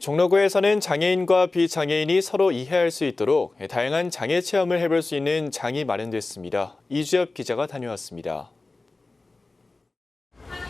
종로구에서는 장애인과 비장애인이 서로 이해할 수 있도록 다양한 장애 체험을 해볼 수 있는 장이 마련됐습니다. 이주엽 기자가 다녀왔습니다.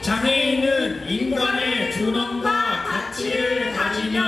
장애인은 인간의 존엄과 가치를 가지며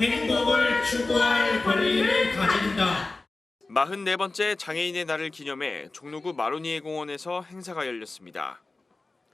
행복을 추구할 권리를 가진다. 44번째 장애인의 날을 기념해 종로구 마로니에 공원에서 행사가 열렸습니다.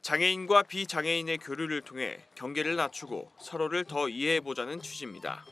장애인과 비장애인의 교류를 통해 경계를 낮추고 서로를 더 이해해 보자는 취지입니다.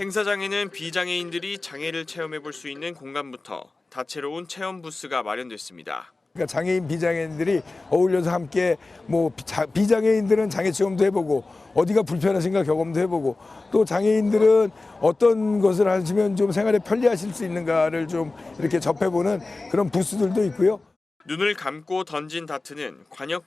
행사장에는 비장애인들이 장애를 체험해 볼 수 있는 공간부터 다채로운 체험 부스가 마련됐습니다. 그러니까 장애인 비장애인들이 어울려서 함께 뭐 자- 비장애인들은 장애 체험도 해보고 어디가 불편하신가 경험도 해보고 또 장애인들은 어떤 것을 하시면 좀 생활에 편리하실 수 있는가를 좀 이렇게 접해보는 그런 부스들도 있고요. 눈을 감고 던진 다트는 관역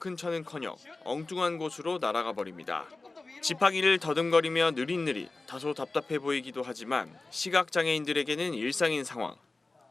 근처는커녕 엉뚱한 곳으로 날아가 버립니다. 지팡이를 더듬거리며 느릿느릿 다소 답답해 보이기도 하지만 시각 장애인들에게는 일상인 상황.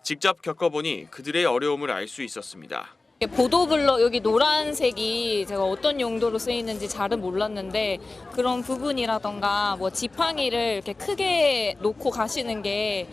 직접 겪어보니 그들의 어려움을 알 수 있었습니다. 보도블럭 여기 노란색이 제가 어떤 용도로 쓰이는지 잘은 몰랐는데 그런 부분이라던가 뭐 지팡이를 이렇게 크게 놓고 가시는 게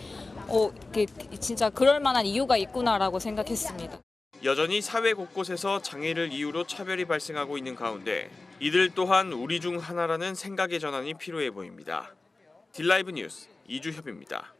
어, 진짜 그럴 만한 이유가 있구나라고 생각했습니다. 여전히 사회 곳곳에서 장애를 이유로 차별이 발생하고 있는 가운데 이들 또한 우리 중 하나라는 생각의 전환이 필요해 보입니다. 딜라이브 뉴스 이주협입니다.